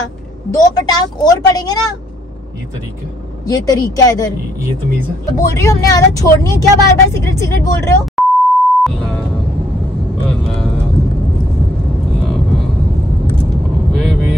दो पटाख और पड़ेंगे ना? ये तरीका। ये तरीका है इधर। ये, ये तमीज है। तो बोल रही हूँ हमने आदत छोड़नी है क्या? बार बार सिगरेट सिगरेट बोल रहे हो?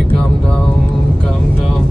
calm down, calm down.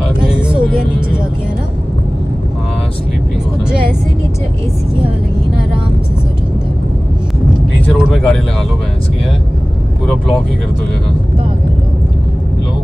कैसे सो गया? नीचे जाके है ना? हाँ स्लीपिंग हो कुछ रहा है। जैसे नीचे एसी की हवा लगी ना आराम से सो जाता है। नीचे रोड में गाड़ी लगा लो भैंस की है? पूरा ब्लॉक ही कर दो जगह। पागल।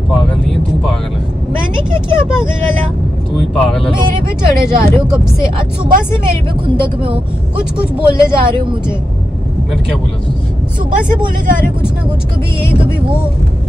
पागल नहीं है तू पागल है। मैंने क्या किया पागल वाला? तू ही पागल है मेरे पे चढ़े जा रहे हो कब से? आज सुबह से मेरे पे खुंदक में हो। कुछ कुछ बोलने जा रहे हो मुझे। मैंने क्या बोला सुबह से बोले जा रहे हो कुछ ना कुछ कभी ये कभी वो।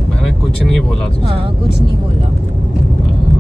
मैंने कुछ नहीं बोला तुझसे। हाँ कुछ नहीं बोला।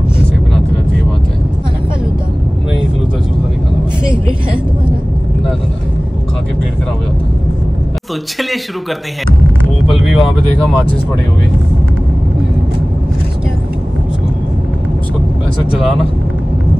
ही बनाते रहती है बातें खाना फलूदा नहीं फलूदा चलूदा नहीं खाना फेवरेट है तुम्हारा। ना ना ना वो खा के पेट खराब हो जाता है। तो चलिए शुरू करते हैं। वो पल भी वहाँ पे देखा माचिस पड़ी होगी क्या उसको उसको ऐसे जलाना।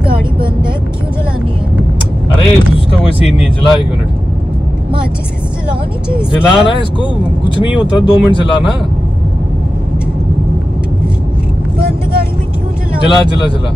गाड़ी बंद है क्यों जलानी है? अरे उसका कोई सीन नहीं है जला एक मिनट माचिस कैसे जलाओ नहीं चाहिए जलाना इसको कुछ नहीं होता दो मिनट जलाना। बंद गाड़ी में क्यों जलाओ जला जला जला।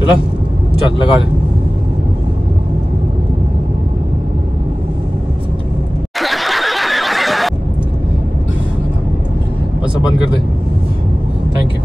चला चल लगा दे बस बंद कर दे थैंक यू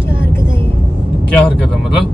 क्या हरकत है ये क्या हरकत है? मतलब?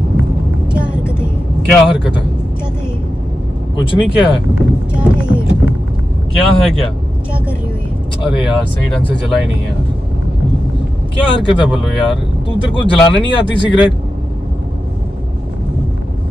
क्या हरकत है? क्या हरकत है? क्या था कुछ नहीं क्या है। क्या है ये? क्या है क्या? क्या कर रही हो ये? अरे यार सही ढंग से जला ही नहीं यार। क्या हरकत है बोलो यार? तू तेरे को जलाना नहीं आती सिगरेट?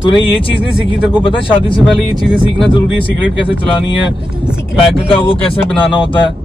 तूने ये चीज़ नहीं सीखी? तेरे को पता शादी से पहले ये चीज़ें सीखना ज़रूरी है। सिगरेट कैसे चलानी है? पैग में का वो कैसे बनाना होता है?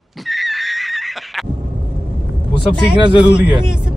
वो सब सीखना तो ज़रूरी है। सब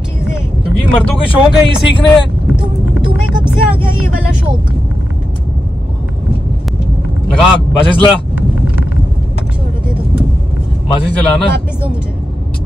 क्योंकि मर्दों के शौक है ये सीखने। हैं तुम तुम्हें कब से आ गया ये वाला शौक। लगा माचिस ला छोड़ो दे दो। माचिस जलाना वापस दो मुझे।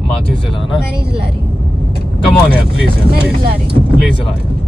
माचिस जलाना मैं नहीं जला रही। कम ऑन यार प्लीज़ यार मैं नहीं प्लीज़ जला रही। प्लीज़ जला यार।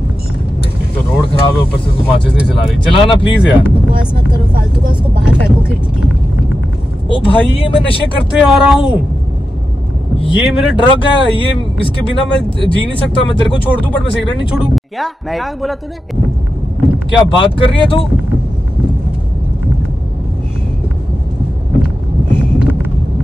तो रोड खराब है ऊपर से तू माचिस नहीं जला रही। जलाना प्लीज़ यार। बकवास मत करो फालतू का उसको बाहर फेंको खिड़की की। ओ भाई ये मैं नशे करते आ रहा हूँ। ये मेरा ड्रग है ये इसके बिना मैं जी नहीं सकता। मैं तेरे को छोड़ दूँ बट मैं सिगरेट नहीं छोड़ू। क्या? क्या बोला तूने? क्या बात कर रही है तू?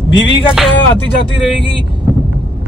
बीवी का क्या आती जाती रहेगी।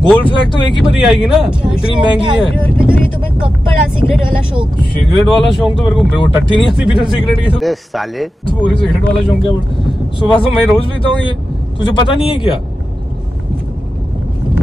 गोल्ड फ्लैग तो एक ही बनी आएगी ना? इतनी महँगी है। है तो सिगरेट वाला शौक। सिगरेट वाला शौक तो मेरे को वो टट्टी नहीं आती बिना सिगरेट के। तो साले। तो पूरी सिगरेट वाला शौक क्या बोल सुबह से मैं रोज पीता हूँ ये। तुझे पता नहीं है क्या?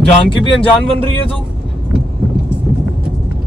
जान की भी अनजान बन रही है तू।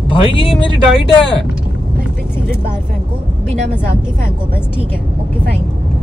भाई ये मेरी डाइट है। सिगरेट बाहर फेंको बिना मज़ाक के फेंको बस ठीक है ओके फाइन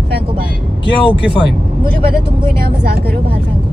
फेंको बाहर। क्या ओके फाइन मुझे पता है तुम कोई नया मज़ाक करो बाहर फेंको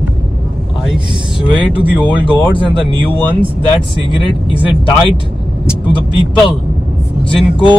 I swear to the old gods and the new ones that cigarette is a diet to the people जिनको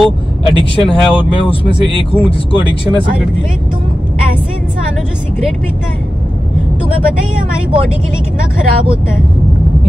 एडिक्शन है और मैं उसमें से एक हूँ जिसको एडिक्शन है सिगरेट की। तुम ऐसे इंसान हो जो सिगरेट पीता है। तुम्हें पता है हमारी बॉडी के लिए कितना खराब होता है?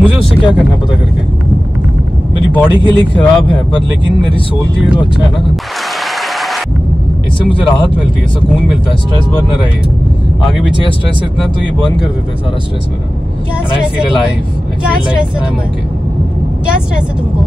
मुझे उससे क्या करना पता करके? मेरी बॉडी के लिए खराब है पर लेकिन मेरी सोल के लिए तो अच्छा है ना। इससे मुझे राहत मिलती है सुकून मिलता है स्ट्रेस बर्न रहे आगे पीछे का स्ट्रेस इतना तो ये बर्न कर देता है सारा स्ट्रेस मेरा। क्या है है स्ट्रेस है तुमको?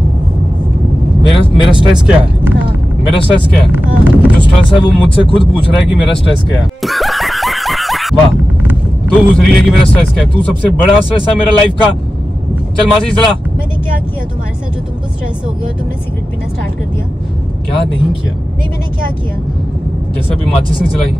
मेरा मेरा स्ट्रेस क्या है? हाँ। मेरा स्ट्रेस क्या है? हाँ। जो स्ट्रेस है वो मुझसे खुद पूछ रहा है कि मेरा स्ट्रेस क्या है। वाह। तू पूछ रही है कि मेरा स्ट्रेस क्या है? तू सबसे बड़ा स्ट्रेस है मेरा लाइफ का। चल मासी चला। मैंने क्या किया तुम्हारे साथ जो तुमको स्ट्रेस हो गया और तुमने सिगरेट पीना स्टार्ट कर दिया? क्या नहीं किया? नहीं मैंने क्या किया? जैसा भी माचिस ने चलाई।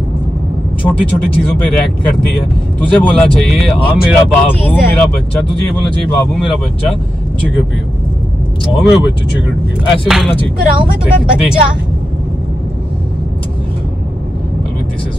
छोटी छोटी चीज़ों पे रिएक्ट करती है। तुझे बोलना चाहिए हाँ मेरा बाबू मेरा बच्चा। तुझे ये बोलना चाहिए बाबू मेरा बच्चा चिकन पियो। हाँ मेरा बच्चा चिकन पियो। ऐसे बोलना चाहिए। कराऊं मैं तुम्हें। बच्चा? This is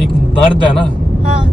एक मर्द है ना? हाँ।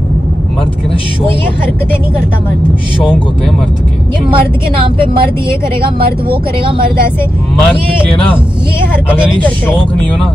मर्द के ना वो शौक ये हरकतें नहीं करता मर्द। शौक होते हैं मर्द के। ये मर्द के नाम पे मर्द ये करेगा मर्द वो करेगा मर्द ऐसे। मर्द ये, के ना ये हरकतें अगर नहीं ये शौक नहीं हो ना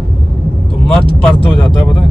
तो मर्द पर्द हो जाता है पता है?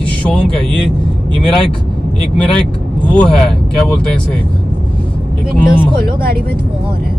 ये शौक है ये ये मेरा एक एक मेरा एक वो है क्या बोलते हैं इसे? एक खोलो गाड़ी में धुआँ हो रहा है।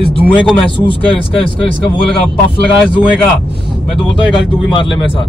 इस धुएँ को महसूस कर इसका इसका इसका वो लगा पफ लगा इस धुएँ का। मैं तो बोलता हूँ एक आधी तू भी मार ले मेरे साथ।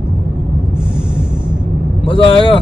मज़ा आएगा।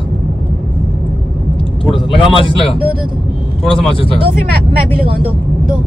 थोड़ा सा लगा माचिस लगा? दो दो दो। थोड़ा सा माचिस लगा। दो फिर मैं मैं भी लगाऊँ दो दो।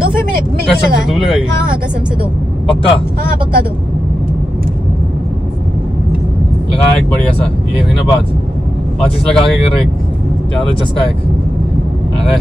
दो फिर मिल मिलके कसम से लगाएँ तू भी लगाएगी? हाँ? हाँ कसम से दो। पक्का? हाँ हाँ पक्का दो। लगा एक बढ़िया सा ये हुई ना बात। माचिस लगा के कर एक ज़्यादा चस्का एक। अरे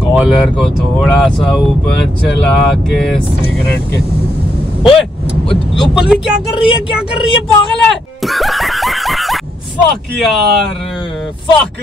कॉलर को थोड़ा सा ऊपर चला के सिगरेट के। ओए ओ, पल्लवी क्या कर रही है क्या कर रही है पागल है? फक यार फक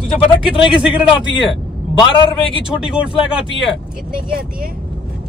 तुझे पता कितने की सिगरेट आती है? बारह रुपए की छोटी गोल्ड फ्लैग आती है। कितने की आती है?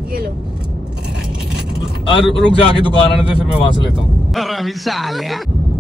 ये लो। और रुक जा आगे दुकान आने दे फिर मैं वहाँ से लेता हूँ।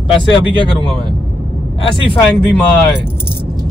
पैसे अभी क्या करूँगा मैं? ऐसी फेंक दी माँ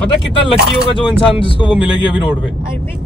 पता कितना लकी होगा जो इंसान जिसको वो मिलेगी अभी रोड पे? अर्पित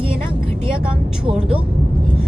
ये ना घटिया काम छोड़ दो।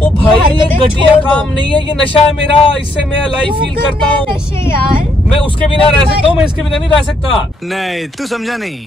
ओ भाई ये घटिया काम नहीं है ये नशा है मेरा इससे मैं लाइफ फील करता हूँ। मैं उसके बिना रह सकता हूँ मैं इसके बिना नहीं रह सकता। नहीं तू समझा नहीं।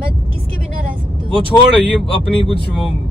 मैं किसके बिना रह सकती हूँ? वो छोड़ ये अपनी कुछ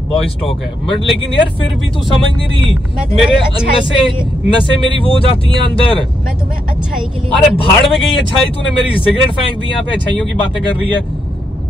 बॉय स्टॉक है। बट लेकिन यार फिर भी तू समझ नहीं रही। मेरे नशे नशे मेरी वो हो जाती हैं अंदर। मैं तुम्हें अच्छाई के लिए अरे भाड़ में गई अच्छाई तूने मेरी सिगरेट फेंक दी यहाँ पे अच्छाइयों की बातें कर रही है।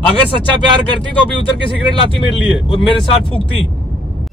अगर सच्चा प्यार करती तो अभी उतर के सिगरेट लाती मेरे लिए और मेरे साथ फूकती।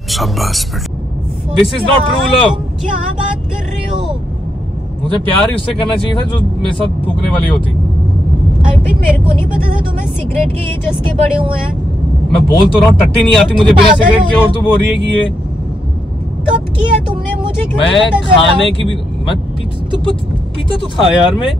शाबाश बेटा। This is not क्या? true love. तुम क्या बात कर रहे हो? मुझे प्यार ही उससे करना चाहिए था जो मेरे साथ फूकने वाली होती। अर्पित मेरे को नहीं पता था तुम्हें सिगरेट के ये चस्के पड़े हुए हैं। मैं बोल तो रहा हूँ टट्टी नहीं आती मुझे बिना सिगरेट के और तू बोल रही है कि ये। कब किया तुमने? मुझे क्यों मैं पता खाने की भी मैं पीता तो पीता तो था यार मैं।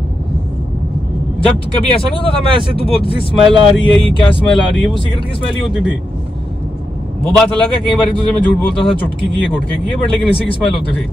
जब तो कभी ऐसा नहीं होता था मैं ऐसे तू बोलती थी स्मेल आ रही है ये क्या स्मेल आ रही है? वो सिगरेट की स्मेल ही होती थी। वो बात अलग है कई बार तुझे मैं झूठ बोलता था चुटकी की है गुटके की है बट लेकिन इसी की स्मेल होती थी।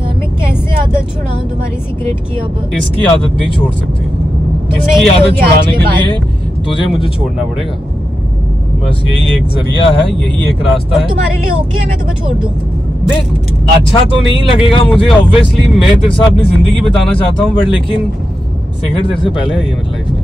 यार मैं कैसे आदत छुड़ाऊं तुम्हारी सिगरेट की अब? इसकी आदत नहीं छोड़ सकती। इसकी आदत छुड़ाने के लिए तुझे मुझे छोड़ना पड़ेगा। बस यही एक ज़रिया है यही एक रास्ता है। तुम्हारे लिए ओके है मैं तुम्हें छोड़ दूँ? देख अच्छा तो नहीं लगेगा मुझे ऑब्वियसली मैं तेरे साथ अपनी ज़िंदगी बिताना चाहता हूँ बट लेकिन सिगरेट तेरे से पहले आई है मेरी लाइफ में।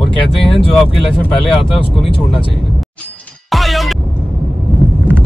और कहते हैं जो आपकी लाइफ में पहले आता है उसको नहीं छोड़ना चाहिए।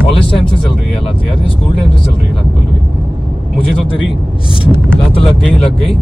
कॉलेज टाइम से चल रही है हालात यार ये स्कूल टाइम से चल रही है हालात पल्लवी मुझे तो तेरी लत लग गई लग गई।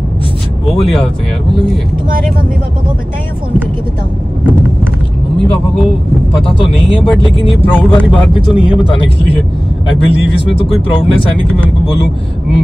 वो वाली आदत है यार पल्लवी ये। तुम्हारे मम्मी पापा को है या फ़ोन करके बताऊँ? मम्मी पापा को पता तो नहीं है बट लेकिन ये प्राउड वाली बात भी तो नहीं है बताने के लिए। आई बिलीव इसमें तो कोई प्राउडनेस है नहीं कि मैं उनको बोलूँ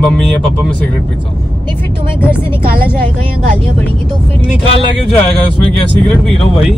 मम्मी या पापा मैं सिगरेट पीता हूँ। नहीं फिर तुम्हें घर से निकाला जाएगा या गालियाँ पड़ेंगी तो फिर निकाल ना? जाएगा? इसमें क्या सिगरेट पी रहा हूँ भाई?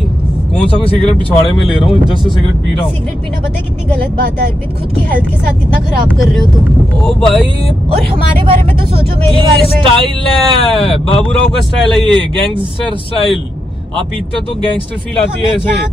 कौन सा कोई सिगरेट पिछवाड़े में ले रहा हूँ से सिगरेट पी रहा हूँ? सिगरेट पीना पता है कितनी गलत बात है अर्पित खुद की हेल्थ के साथ कितना खराब कर रहे हो तुम? ओ भाई। और हमारे बारे में तो सोचो मेरे बारे में। स्टाइल है। बाबूराव का स्टाइल है ये गैंगस्टर स्टाइल आप पीते तो गैंगस्टर फील आती है ऐसे। क्या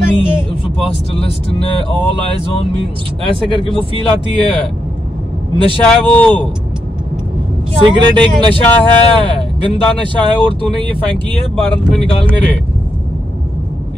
me. Superstalist in there. All eyes on me. ऐसे करके वो फील आती है। नशा है वो। क्या सिगरेट एक नशा है? गंदा नशा है और तूने ये फेंकी है बारह रुपए निकाल मेरे।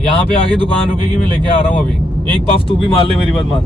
यहाँ पे आगे दुकान रुकेगी मैं लेके आ रहा हूँ अभी। एक पफ तू भी मार ले मेरी बात मान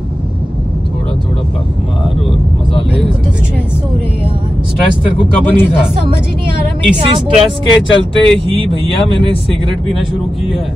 थोड़ा थोड़ा पफ मार और मज़ा ले तो स्ट्रेस हो रहे यार। स्ट्रेस तेरे को कब नहीं तो था? समझ ही नहीं आ रहा मैं इसी स्ट्रेस के चलते ही भैया मैंने सिगरेट पीना शुरू की है।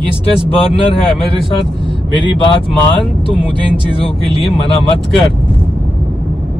ये स्ट्रेस बर्नर है। मेरे साथ मेरी बात मान तो मुझे इन चीज़ों के लिए मना मत कर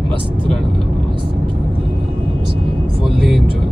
मस्त रहने दे, मस्त फुल्ली एंजॉय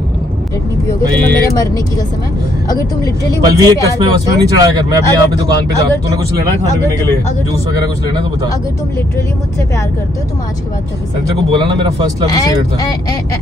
नहीं पियोगे तो मेरे मरने की कसम है। अगर तुम लिटरली पलवी एक कसमें वसमें नहीं चढ़ाया कर मैं अभी यहाँ पे दुकान पे जा तूने कुछ लेना है खाने पीने के लिए? जूस वगैरह कुछ लेना है तो बता। अगर तुम लिटरली मुझसे प्यार करते हो तुम आज के बाद कभी तेरे को बोला ना मेरा फ़र्स्ट लव सिगरेट था।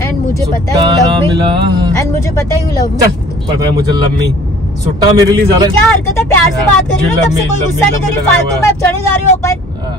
एंड मुझे पता है सुट्टा यू लव मिला। मी एंड मुझे पता है यू लव मी पता है मुझे लम्मी सुट्टा मेरे लिए ज़्यादा क्या हरकत है? प्यार से बात कर रही हो तब से कोई गुस्सा नहीं कर रही फालतू में चढ़े जा रहे हो ऊपर। हाँ,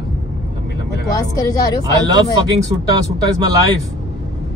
बकवास करे जा रहे हो आई लव फकिंग सुट्टा सुट्टा इज़ माय लाइफ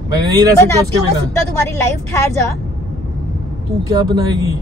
मैं नहीं रह सकता उसके बिना। सुट्टा तुम्हारी लाइफ ठहर जा। तू क्या बनाएगी?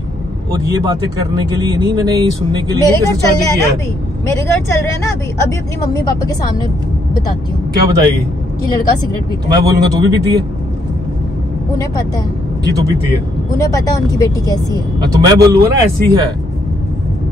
और ये बातें करने के लिए नहीं मैंने ये सुनने के लिए मेरे घर चल रहे ना अभी। मेरे घर चल रहे हैं ना अभी। अभी अपनी मम्मी पापा के सामने बताती हूँ क्या बताएगी? कि लड़का सिगरेट पीता मैं बोलूँगा तू भी पीती है? है उन्हें पता है। कि तू पीती है? उन्हें पता है उनकी बेटी कैसी है। हाँ, तो मैं बोलूँगा ना ऐसी है।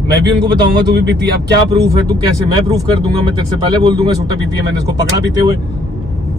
मैं भी उनको बताऊँगा तू भी पीती है। अब क्या प्रूफ है? तू कैसे? मैं प्रूफ कर दूँगा मैं तेरे से पहले बोल दूँगा सुट्टा पीती है मैंने इसको पकड़ा पीते हुए।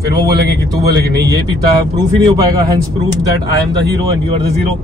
फिर वो बोलेंगे कि तू बोलेगी नहीं ये पीता है प्रूफ ही नहीं हो पाएगा hence proof that I am the hero and you are the zero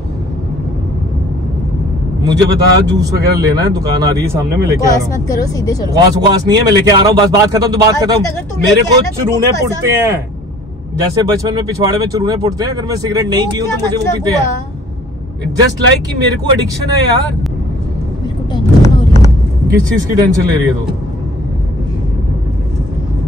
मुझे बता जूस वगैरह लेना है दुकान आ रही है सामने मैं लेके आ रहा हूँ। मत करो सीधे चलो। बकवास बकवास नहीं है मैं लेके आ रहा हूँ बस बात खत्म तो बात खत्म। मेरे को तो चुरूने पुड़ते हैं। जैसे बचपन में पिछवाड़े में चुरूने पुटते हैं अगर मैं सिगरेट नहीं वो पीऊँ तो मुझे वो मतलब पीते हैं। जस्ट लाइक कि मेरे को एडिक्शन है यार। मेरे को टेंशन हो रही है। किस चीज़ की टेंशन ले रही है तो?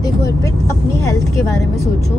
देखो अर्पित अपनी हेल्थ के बारे में सोचो।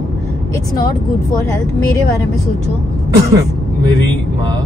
It's not good for health मेरे बारे में सोचो। मेरी माँ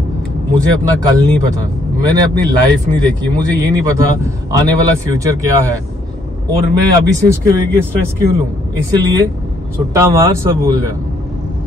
मुझे अपना कल नहीं पता। मैंने अपनी लाइफ नहीं देखी। मुझे ये नहीं पता आने वाला फ्यूचर क्या है। और मैं अभी से इसके लिए स्ट्रेस क्यों लूँ? इसीलिए सुट्टा मार सब भूल जा।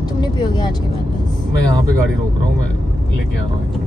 तुम नहीं पियोगे आज के बाद बस? मैं यहाँ पे गाड़ी रोक रहा हूँ मैं लेके आ रहा हूँ।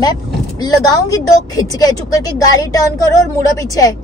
मैं लगाऊँगी दो खिंच के चुप करके गाड़ी टर्न करो और मुड़ा पीछे।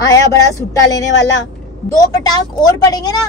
आया बड़ा सुट्टा लेने वाला। दो पटाख और पड़ेंगे ना?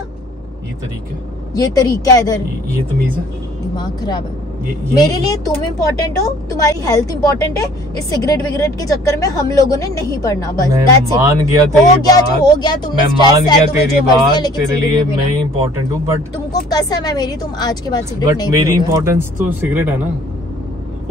ये तरीका। ये तरीका है इधर। ये, ये तमीज है। दिमाग खराब है। ये, ये मेरे लिए तुम इम्पोर्टेंट हो तुम्हारी हेल्थ इम्पोर्टेंट है। इस सिगरेट विगरेट के चक्कर में हम लोगों ने नहीं पढ़ना बस। that's मान गया हो गया जो हो गया तुमने मैं मान गया तेरी बात तेरे लिए मैं इम्पोर्टेंट हूँ बट तुमको कसम है मेरी तुम आज के बाद सिगरेट नहीं मेरी इम्पोर्टेंस तो सिगरेट है ना।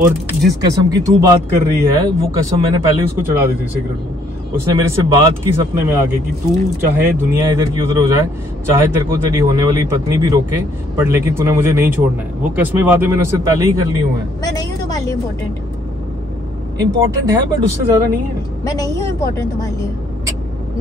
और जिस कसम की तू बात कर रही है वो कसम मैंने पहले उसको चढ़ा दी थी सिगरेट को। उसने मेरे से बात की सपने में आगे कि तू चाहे दुनिया इधर की उधर हो जाए चाहे तेरे को तेरी होने वाली पत्नी भी रोके पर लेकिन तूने मुझे नहीं छोड़ना है। वो कस्में वादे मैंने उससे पहले ही कर ली हुए हैं। मैं नहीं हूँ तुम्हारे लिए इम्पोर्टेंट इम्पोर्टेंट है बट उससे ज़्यादा नहीं है। मैं नहीं हूँ इम्पोर्टेंट तुम्हारे लिए।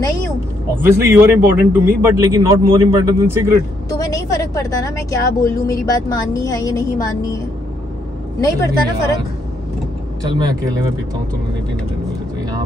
नहीं हूँ। Obviously you are important to me but लेकिन not more important than cigarette तुम्हें नहीं फ़र्क पड़ता ना मैं क्या बोलूँ मेरी बात माननी है ये नहीं माननी है। नहीं पड़ता ना फ़र्क? चल मैं अकेले में पीता हूँ तुमने नहीं पीना देना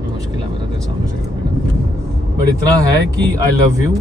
तो पे मुश्किल है मेरा तेरे सामने सिगरेट पीना बट इतना है कि आई लव यू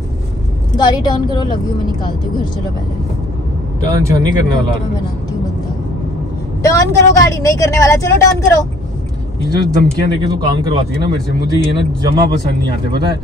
गाड़ी टर्न करो लव यू मैं निकालती हूँ घर चलो पहले। टर्न छर्न नहीं करने वाला। मैं बनाती हूँ बंदा। टर्न करो गाड़ी नहीं करने वाला। चलो टर्न करो। ये जो धमकियाँ देके तो काम करवाती है ना मेरे से मुझे ये ना जमा पसंद नहीं आते पता है?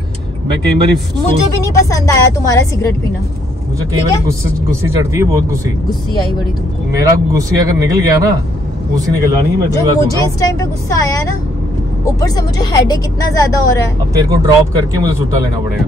मैं कई बार मुझे भी नहीं पसंद आया तुम्हारा सिगरेट पीना। मुझे कई बार? गुस्से गुस्सी चढ़ती है बहुत गुस्सी। गुस्सी आई बड़ी तुमको। मेरा गुस्सी अगर निकल गया ना गुस्सी निकल जानी है मैं बोल मुझे इस टाइम पे गुस्सा आया है ना ऊपर से मुझे हेडेक कितना ज़्यादा हो रहा है। अब तेरे को ड्रॉप करके मुझे छुट्टा लेना पड़ेगा।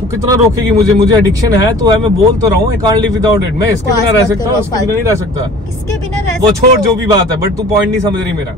तू कितना रोकेगी मुझे? मुझे एडिक्शन है तो है मैं बोल तो रहा हूँ आई लिव विदाउट इट मैं इसके बिना रह सकता हूँ इसके बिना नहीं रह सकता। किसके बिना रह वो छोड़ जो भी बात है बट तू पॉइंट नहीं समझ रही मेरा।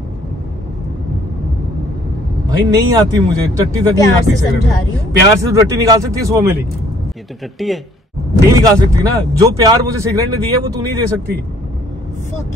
भाई नहीं आती मुझे टट्टी तक नहीं आती सिगरेट। प्यार से तो टट्टी निकाल सकती है सुबह मेरी ये तो टट्टी है। नहीं निकाल सकती ना। जो प्यार मुझे सिगरेट ने दी है वो तू नहीं दे सकती।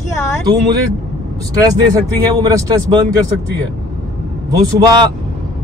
यार। तू मुझे स्ट्रेस दे सकती है वो मेरा स्ट्रेस बर्न कर सकती है। वो सुबह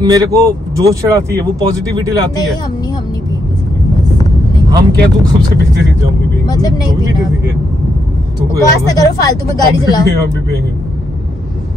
मेरे को जोश चढ़ाती है वो पॉजिटिविटी लाती नहीं है। हम नहीं हम नहीं। हम क्या तू कब से पीते थी? हम भी मतलब नहीं तू पीना। पीती है तू बकवास ना करो फालतू में गाड़ी चलाओ। हम भी पिएँगे।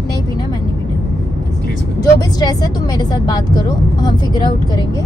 नहीं पीना मैं नहीं पीना। जो भी स्ट्रेस है तुम मेरे साथ बात करो हम फिगर आउट करेंगे।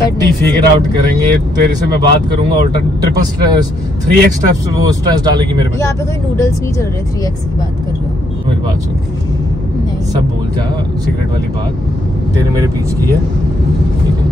टी फिगर आउट करेंगे तेरे से मैं बात करूँगा और triple stress three X steps वो स्ट्रेस डालेगी मेरे पे। यहाँ पे कोई नूडल्स नहीं चल रहे थ्री एक्स की बात कर रहे हो। मेरी बात सुन। सब भूल जा सिगरेट वाली बात। तेरे मेरे बीच की है। ठीक है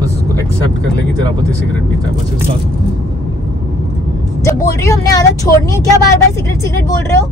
बस इसको एक्सेप्ट कर लेगी तेरा पति सिगरेट पीता है बस इस बात। जब बोल रही हो हमने आदत छोड़नी है क्या बार बार सिगरेट सिगरेट बोल रहे हो?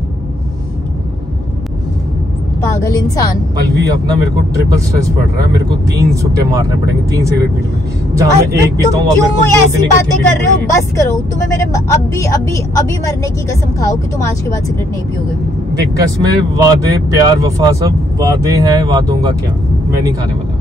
पागल इंसान। पलवी अपना मेरे को ट्रिपल स्ट्रेस पड़ रहा है। मेरे को तीन सुट्टे मारने पड़ेंगे तीन सिगरेट पीने में। जहाँ मैं एक पीता हूँ मेरे को ऐसी बातें कर रहे हो? बस करो। तुम्हें मेरे अभी अभी अभी मरने की कसम खाओ कि तुम आज के बाद सिगरेट नहीं पियोगे। देख कसमें वादे प्यार वफा सब वादे हैं वादों का क्या? मैं नहीं खाने वाला।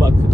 बात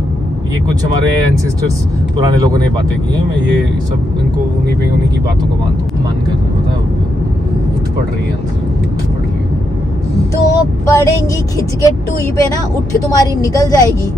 ये कुछ हमारे एंसेस्टर्स पुराने लोगों ने बातें की हैं। मैं ये सब इनको उन्हीं पे उन्हीं की बातों को मानता हूँ। मन कर रहा पता है उठ पड़ रही है अंदर। उठ पड़ रही है। तो पड़ेंगी खिंच के टूई पे ना उठ तुम्हारी निकल जाएगी।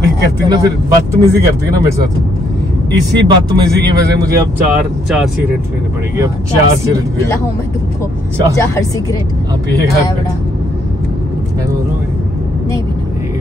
नहीं करती ना फिर बदतमीजी करती है ना मेरे साथ। इसी बदतमीजी की वजह मुझे अब चार चार सिगरेट पीने पड़ेगी। अब हाँ, चार सिगरेट पीने। मैं तुमको। चार- सिगरेट। आप ये मैं बोल रहा हूँ नहीं पीना। ये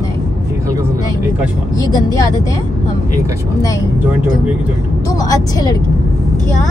नहीं। गंदी आदतें हैं हम एक नहीं। जॉइंट जॉइंट तुम अच्छे लड़के क्या?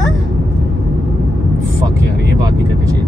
फक यार ये बात नहीं करनी चाहिए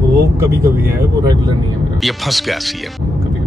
वो कभी कभी है वो रेगुलर नहीं है मेरा। ये फंस गया सी है कभी कभी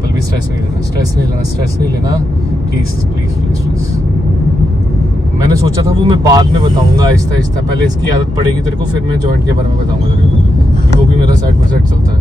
पल भी स्ट्रेस नहीं लेना स्ट्रेस नहीं लेना स्ट्रेस नहीं लेना। प्लीज़ प्लीज़ प्लीज़ प्लीज़ मैंने सोचा था वो मैं बाद में बताऊँगा आहिस्ता आहिस्ता। पहले इसकी आदत पड़ेगी तेरे को फिर मैं जॉइंट के बारे में बताऊँगा तेरे को। वो भी मेरा साइड बाय साइड चलता है।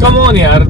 कम ऑन यार।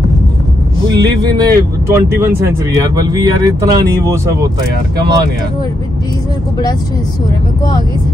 We live in a 21 century यार यार इतना नहीं वो सब होता यार कम ऑन यार। प्लीज़ मेरे को बड़ा स्ट्रेस हो रहा है मेरे को आगे से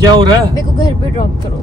क्या हो रहा है? मेरे को घर पे ड्रॉप करो।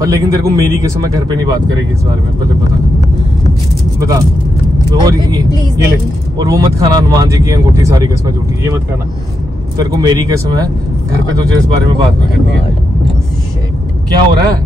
पर लेकिन तेरे को मेरी कसम है घर पे नहीं बात करेगी इस बारे में पहले बता। बता और ये ये ले। और वो मत खाना हनुमान जी की अंगूठी सारी कसमें झूठी ये मत खाना। तेरे को मेरी कसम है घर पे तुझे इस बारे में बात नहीं करनी है। क्या हो रहा है?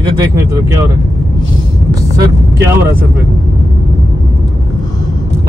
इधर देख मेरी तरफ़ क्या हो रहा है? सर, क्या हो रहा है सर पे?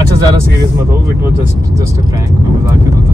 अच्छा ज़्यादा सीरियस मत हो it was just just a prank मैं मज़ाक कर रहा था।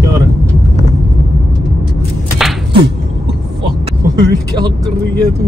क्या हो रहा है? क्या कर रही है तू?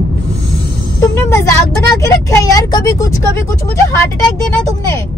तुमने मज़ाक बना के रखा है यार, कभी कुछ कभी कुछ, मुझे हार्ट अटैक देना है तुमने यार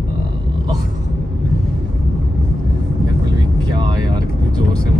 पल्लवी, क्या यार कितनी ज़ोर से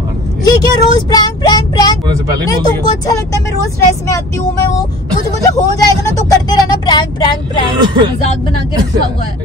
मारती है क्या रोज प्रैंक प्रैंक प्रैंक बोल तुमको अच्छा लगता है मैं रोज स्ट्रेस में आती हूँ मैं वो कुछ मुझे हो जाएगा ना तो करते रहना प्रैंक प्रैंक प्रैंक मज़ाक बना के रखा हुआ है।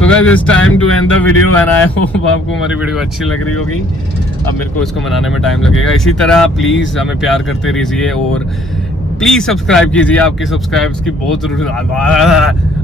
It's time to end the video and I hope आपको हमारी वीडियो अच्छी लग रही होगी। अब मेरे को इसको मनाने में टाइम लगेगा। इसी तरह प्लीज़ हमें प्यार करते रहिए और प्लीज़ सब्सक्राइब कीजिए। आपके सब्सक्राइब्स की बहुत ज़रूरत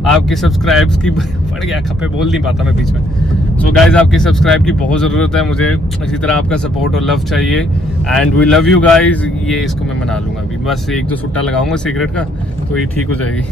आपके सब्सक्राइब्स की पड़ गया खप्पे बोल नहीं पाता मैं बीच में। सो गाइज़ आपकी सब्सक्राइब की बहुत ज़रूरत है, मुझे इसी तरह आपका सपोर्ट और लव चाहिए। And we love you guys ये इसको मैं मना लूँगा अभी। बस एक दो सुट्टा लगाऊँगा सिगरेट का तो ये ठीक हो जाएगी।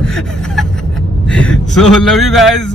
So love you guys,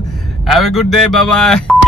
have a good day bye bye